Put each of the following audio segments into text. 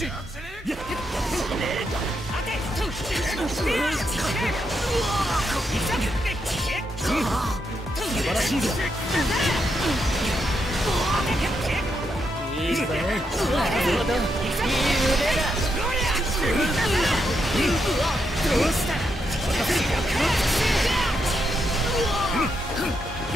よ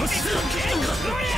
し。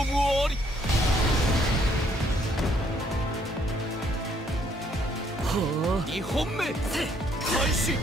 勝負あり。ほ2本目。開始。素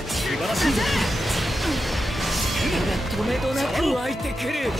晴らしい止めどなく湧いてくる。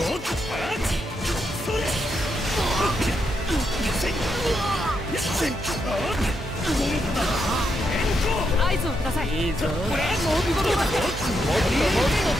合図をください。いいぞ。もっともっ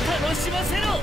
と楽しませろこ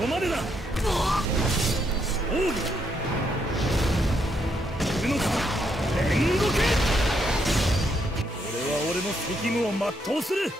こまでだ。のか煉獄俺は俺の責務を全うする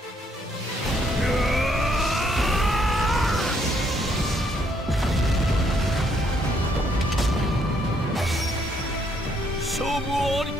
勝負あり。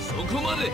そこまで。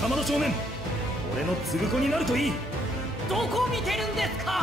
鎌田正面。俺の継ぐ子になるといい。どこ見てるんですか？